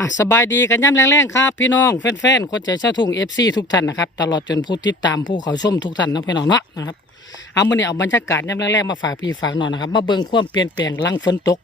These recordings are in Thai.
อะสบายดีกันย่ำแรงๆครับพี่น้องแฟนๆคนใจเช่าทุ่งเอฟซีทุกท่านนะครับตลอดจนผู้ติดตามผู้เขาชมทุกท่านนะพี่น้องเนาะนะครับเอาเมื่อนี้เอาบรรยากาศย่ำแรงๆมาฝากพี่ฝากน้องนะครับมาเบิ่งความเปลี่ยนแปลงลังฝนตก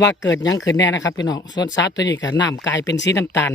ว่าเกิดยังขึ้นแน่นะครับพี่น้องส่วนสาตัวนี้กับน้ำกลายเป็นสีน้ำตาล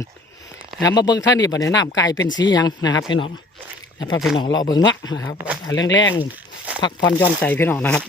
นะมาเบิ่งท่านี้บัดนี้น้ำกลายเป็นสียังนะครับพี่น้องนะครับพี่น้องเราเบิ่งเนาะนะครับแรงๆพักผ่อนย่อนใจพี่น้องนะครับ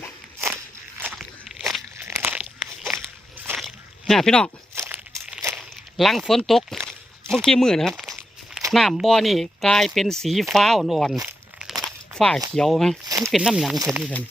เนี่ยพี่น้อง หลังฝนตกเมื่อกี้มือนะครับน้ำบ่อนี่กลายเป็นสีฟ้าอ่อนๆฟ้าเขียวไหมมันเป็นน้ำหยังเสร็จนี่กัน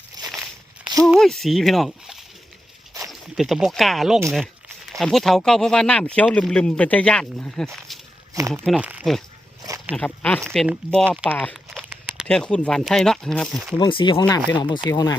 โอ้ยสีพี่น้องเป็นตะบกกล้าลงเลยอันผู้เฒ่าเก็เพราะว่าน้ำเขียวลืมๆเป็นตะย่านนะครับพี่น้องเออนะครับอะเป็นบ่อป่าเทียนคุณหวานไทยเนาะนะครับเบางสีของน้ำพี่น้องเบางสีของน้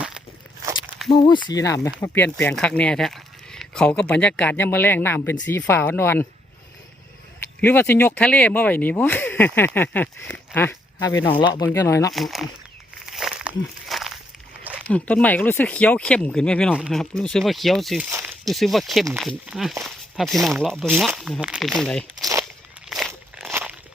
ำโอ้ยสีน้ำไหมมันเปลี่ยนแปลงคักแน่แท้เขาก็บรรยากาศยามมาแรงน้ำเป็นสีฟ้าอ่อน หรือว่าสิยกทะเลเมื่อไหร่นี้บ่ฮะถ้าไปน้องเลาะบิ่งจังหน่อยเนาะต้นไม้ก็รู้สึกเขียวเข้มขึ้นไหมพี่น้องนะครับ รู้สึกว่าเขียวสิรู้สึกว่าเข้มขึ้นอะถ้าพี่น้องเลาะเบิ่งเนาะนะครับเป็นจังได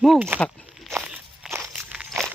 โอ้คัก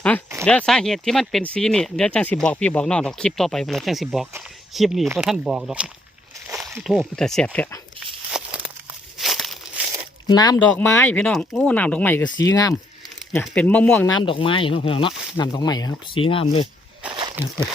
อะเดี๋ยวสาเหตุที่มันเป็นสีนี่เดี๋ยวจังสิบอกพี่บอกน้องดอกคลิปต่อไปเราจังสิบอกคลิปนี้เพระท่านบอกดอกโทษแต่เสียบแท้ น้ำดอกไม้พี่น้องโอ้น้ำดอกไม้ก็สีงามเนี่ยเป็นมะม่วงน้ำดอกไม้เนาะพี่น้องเนาะน้ำดอกไม้ครับ สีงามเลยนะครับ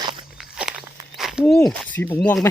โอ้สีบกม่วงไหม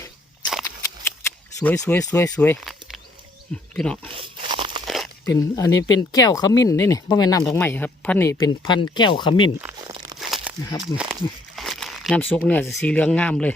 สวยสวยสวยสวยพี่น้องเป็นอันนี้เป็นแก้วขมิ้นนี่นี่เพราะเป็นน้ำดอกไม้ครับพันนี้เป็นพันแก้วขมิ้นนะครับน้ำซุกเนื้อจะสีเหลืองงามเลย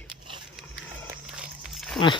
อะ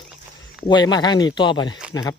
อวยมาทางนี้ตัวบ่เนี่ยนะครับ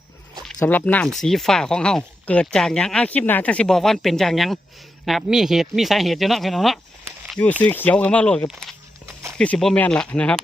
สำหรับน้ำสีฟ้าของเฮาเกิดจากยังอาคลิปหนาจังสิบอกว่าเป็นจากยังนะครับมีเหตุมีสาเหตุอยู่เนาะพี่น้องเนาะอยู่ซื้อเขียวกันมาโหลดกับคือสิบโบแมนละนะครับ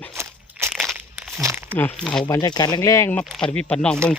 เอาบรรยากาศแรงๆมาปัดวิปัดน้องเบิ้ง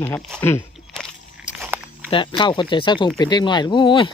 นะครับแต่เข้าคนใจเศร้าทงเป็นเล็กน้อยโอ้ย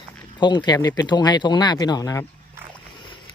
ทงแถมนี่เป็นทงไฮทงหน้าพี่น้องนะครับ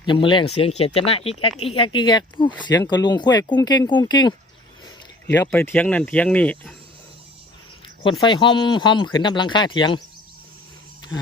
ยังมือแรงเสียงเขียดจะหน้าอีกแอกอีกแอกอีกแอกเสียงกระลุงคุ้ยกุ้งเก่งกุ้งเก่งเหลียวไปเถียงนั่นเถียงนี่ คนไฟห้อมห้อมขึ้นน้ำลังค่าเถียงอ่า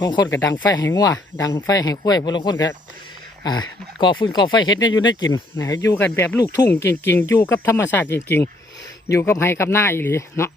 บางคนก็ดังไฟให้งัวดังไฟให้คุ้ยบางคนก็อ่าก่อฟืนก่อไฟเห็ดเนี่ยอยู่ในกินนะอยู่กันแบบลูกทุ่งจริงๆอยู่กับธรรมชาติจริงๆอยู่กับไฮกับหน้าอีหลีเนาะ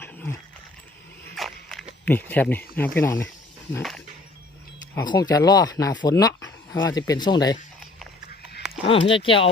นี่แถบนี่นะพี่น้องนี่นะอ่าคงจะล่อหนาฝนเนาะว่าจะเป็นส่งใดอ่ายายแก้วเอา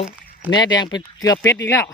แหนแดงไปเกลือเป็ดอีกแล้ว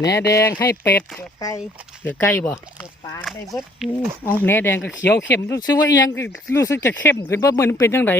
แหนแดงให้เป็ดไก่ เกลือไก่บ่เกลือปลาได้เบิดอู้เอาแหนแดงก็เขียวเข้มรู้สึกว่าอิหยังก็รู้สึกจะเข้มขึ้นว่ามันเป็นจังได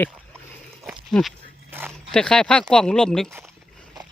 อืมแต่คลายผ้ากล้องล่มนึก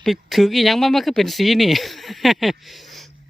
ไปถืออีหยังมันมันก็เป็นสีนี่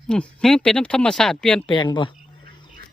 อืมเฮ้ยเป็นน้ำธรรมชาติเปลี่ยนแปลงบ่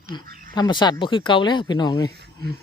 อืมธรรมชาติบ่คือเก่าแล้วพี่น้องเลยอืม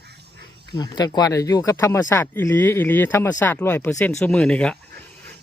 อะแต่ก่อนน่ะอยู่กับธรรมชาติอีหลีอีหลีธรรมชาติร้อยเปอร์เซ็นต์สมือนี่ก็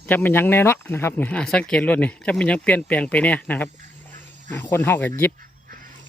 จะเป็นหยังแน่เนาะนะครับนี่อะสังเกตรถนี่จะเป็นหยังเปลี่ยนแปลงไปเนี่ยนะครับอะ คนเฮากับยิบ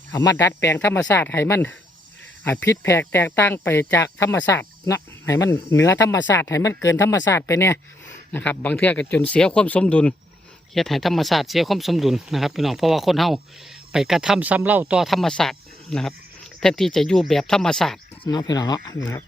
เอามาดัดแปลงธรรมชาติให้มันพิษแผกแตกต่างไปจากธรรมชาติเนาะให้มันเหนือธรรมชาติให้มันเกินธรรมชาติไปเนี่ยนะครับ บางเทื่อก็จนเสียความสมดุลเฮ็ดให้ธรรมชาติเสียความสมดุลนะครับพี่น้องเพราะว่าคนเฮาไปกระทำซ้ำเล่าต่อธรรมชาตินะครับแทนที่จะอยู่แบบธรรมชาติเนาะพี่น้องเนาะนะครับ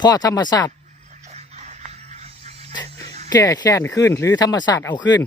พราะธรรมชาติแก้แค้นขึ้นหรือธรรมชาติเอาขึ้น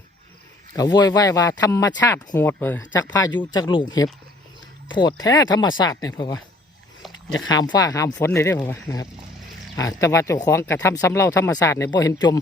ก็โวยวายว่าธรรมชาติโหดเลยจากพายุจากลูกเห็บโพดแท้ธรรมศาตร์เนี่ยเพราะว่าจะหามฟ้าหามฝนได้ได้เพราะว่านะครับแต่ว่าเจ้าของกระทำซ้ำเล่าธรรมศาตร์เนี่ยบ่เห็นจม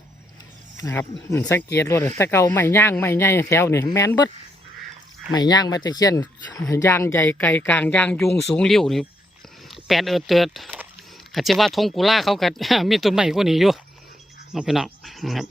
นะครับสังเกตรถแต่เก่าไม่ย่างไม่ใหญ่แถวนี่แมนเบิดไม่ย่างมาจะเขียนย่างใหญ่ไกลกลางย่างยุงสูงเลี้ยวนี่แปดเอิดเติดอาจจะว่าทงกุล่าเขากัมีต้นไม้กว่านี้อยู่น้องพี่น้องนะครับ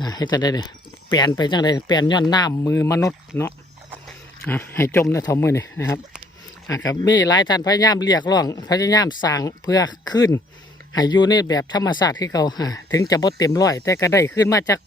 นะให้จะได้เนี่ย เปลี่ยนไปจังไดเปลี่ยนย้อนน้ำมือมนุษย์เนาะให้จมนะทอมมือนี่นะครับอะครับมีหลายท่านพยายามเรียกร้องพยายามสั่งเพื่อขึ้นให้อยู่ในแบบธรรมศาสตร์ที่เขาถึงจะบ่เต็มร้อย แต่ก็ได้ขึ้นมาจาก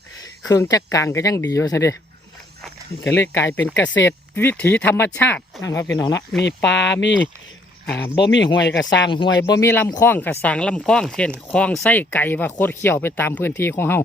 เครื่องจักรกลางก็ยังดีว่าซะเด้ก็เลยกลายเป็นเกษตรวิถีธรรมชาตินะครับพี่น้องเนาะมีปลามีบ่มีห้วยก็สางห้วยบ่มีลำคลองก็สางลำคลองเช่นคลองไส้ไก่ว่าโคตรเขี้ยวไปตามพื้นที่ของเฮา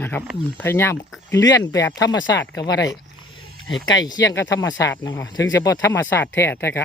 นะครับพยายามเลื่อนแบบธรรมชาสติก็ว่าได้ให้ใกล้เคียงกับธรรมศาสตร์นะครับถึงจะบ่ธรรมศาสตร์แท้แต่ก็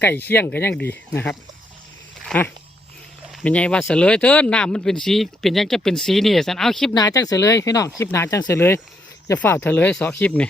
ใกล้เคียงก็ยังดีนะครับอะเป็นไงว่าเสลยเถินน้ำมันเป็นสีเป็นยังจะเป็นสีนี่สันเอาคลิปหนาจังเสลยพี่น้องคลิปหนาจังเสลยจะฝ้าเถลยสอคลิปนี่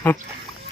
เอา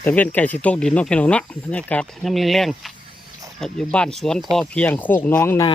แต่เว้นไก่สิตกดินเนาะพี่น้องเนาะบรรยากาศน้ำแรงอยู่บ้านสวนพอเพียงโคกน้องนา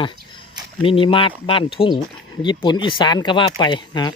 มินิมาร์ทบ้านทุ่ง ญี่ปุ่นอีสานก็ว่าไปนะครับ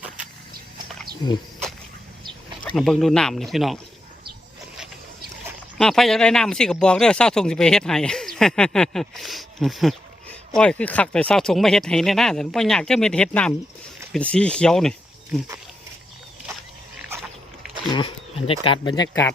เบิ่งดูน้ำนี่พี่น้องอ่าใครอยากได้น้ำสิก็บบอกเด้อเศร้าทงสิไปเฮ็ดให้โอ้ยคือคักแต่เศร้าทงไม่เฮ็ดให้แน่น่าแต่พ่อยากจะเม็ดเฮ็ดน้ำเป็นสีเขียวนี่อะบรรยากาศบรรยากาศ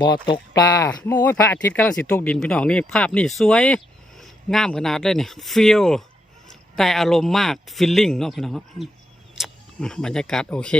บ่อตกปลาโอ้ยพระอาทิตย์กำลังสิตกดินพี่น้องนี่ภาพนี่สวยงามขนาดเลยนี่ฟิลได้อารมณ์มากฟิลลิ่งเนาะพี่น้องเนาะ บรรยากาศโอเค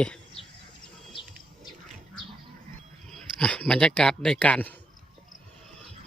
อะบรรยากาศได้การ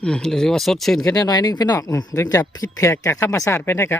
อืมหรือว่าสดชื่นขึ้นได้หน่อยนึงพี่น้องอืมถึงจะพิษแผกจากธรรมชาติไปได้ก็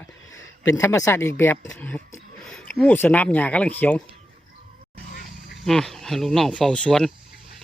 เป็นธรรมชาติอีกแบบนะครับอู้สนามหญ้ากำลังเขียวอะลูกน้องเฝ้าสวน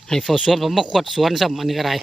ให้เฝ้าสวนผมมาขวดสวนซ้ำอันนี้ก็ได้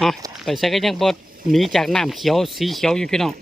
อะไปใส่ก็ยังบดหนีจากน้ำเขียวสีเขียวอยู่พี่น้อง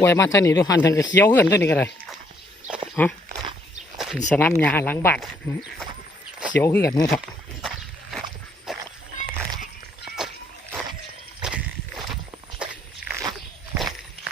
อว้มาเท่านี้ดูหันถึงกับเขียวเหือนตัวนี้ก็ได้ฮะ เป็นสนามหญ้าหลังบ้านเขียวเหือนเนาะครับ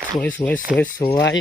สวยสวยสวยสวย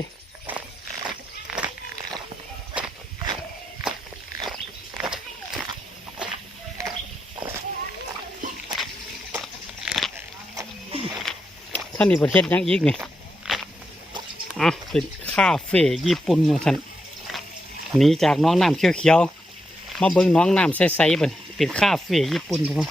ท่านนี่ประเทศยังอีกนี่อะเป็นคาเฟ่ญี่ปุ่นนะท่าน หนีจากน้องน้ำเขียวๆมาเบิ่งน้องน้ำใสๆเป็นเป็นคาเฟ่ญี่ปุ่นพี่น้อง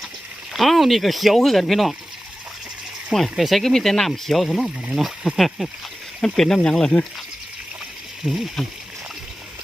อ้าวนี่ก็เขียวคือกันพี่น้องโอ้ยไปใส่ก็มีแต่น้ำเขียวเท่านั้นบัดนี้เนาะมันเป็นน้ำยังเลยเนอะอืม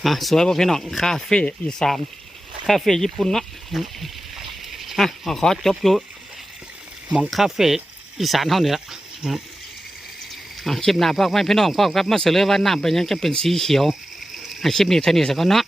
อะสวยป่ะพี่น้องคาเฟ่อีสานคาเฟ่ญี่ปุ่นเนาะอะขอจบอยู่หมองคาเฟ่อีสานเท่านี้ละอะคลิปหน้าพอกไม่พี่น้องพร้อครับมาเสนอว่าน้ำเป็นยังจะเป็นสีเขียว คลิปนี้เท่านี้สักก่อนเนาะ